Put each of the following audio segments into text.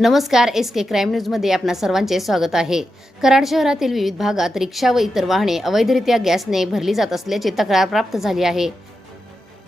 नमस्कार एस के क्राईम न्यूजमध्ये आपणा सर्वांचे स्वागत आहे. कराड शहरातील विविध भागात रिक्षा व इतर वाहने अवैधरित्या गॅसने भरली जात असल्याची तक्रार प्राप्त झाली आहे.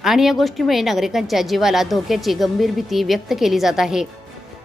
आणि या गोष्टीमुळे नागरिकांच्या जीवाला धोक्याची गंभीर भीती व्यक्त केली जात आहे.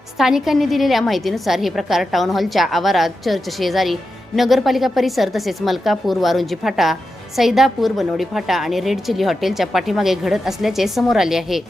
स्थानिकांनी दिलेल्या माहितीनुसार हे प्रकार टाउन हॉलच्या आवारात चर्च शेजारी नगरपालिका परिसर तसेच मलकापूर वारुंजी फाटा सैदापूर बनवडी फाटा आणि रेड चिली हॉटेलच्या पाठीमागे घडत असल्याचे समोर आले आहे.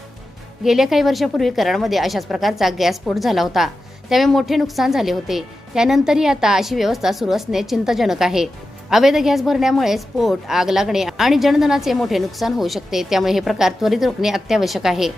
गेल्या काही वर्षापूर्वी कराडमध्ये अशाच प्रकारचा गॅस स्फोट झाला होता. त्यावेळी मोठे नुकसान झाले होते. त्यानंतरही आता अशी व्यवस्था सुरू असणे चिंताजनक आहे. अवैध गॅस भरण्यामुळे स्फोट आग लागणे आणि जनधनाचे मोठे नुकसान होऊ शकते. त्यामुळे हे प्रकार त्वरित रोखणे अत्यावश्यक आहे.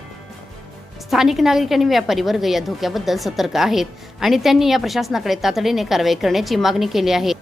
स्थानिक नागरिक आणि व्यापारी वर्ग या धोक्याबद्दल सतर्क आहेत आणि त्यांनी या प्रशासनाकडे तातडीने कारवाई करण्याची मागणी केली आहे.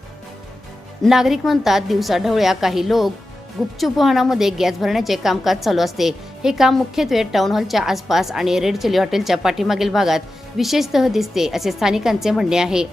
नागरिक म्हणतात दिवसा ढवळ्या काही लोक गुपचूप वाहनामध्ये गॅस भरण्याचे कामकाज चालू असते. हे काम मुख्यत्वे टाउन हॉलच्या आसपास आणि रेड चिली हॉटेलच्या पाठीमागील भागात विशेषतः दिसते असे स्थानिकांचे म्हणणे आहे.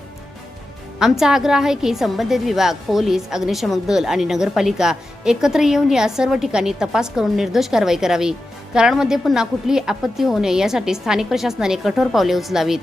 आमचा आग्रह आहे की संबंधित विभाग पोलीस अग्निशमक दल आणि नगरपालिका एकत्र येऊन या सर्व ठिकाणी तपास करून निर्दोष कारवाई करावी. कराडमध्ये पुन्हा कुठलीही आपत्ती होऊ नये यासाठी स्थानिक प्रशासनाने कठोर पावले उचलावीत.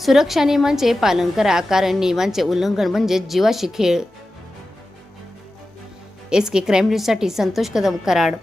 सुरक्षा नियमांचे पालन करा कारण नियमांचे उल्लंघन म्हणजे जीवाशी खेळ. एस के क्राईम न्यूजसाठी संतोष कदम कराड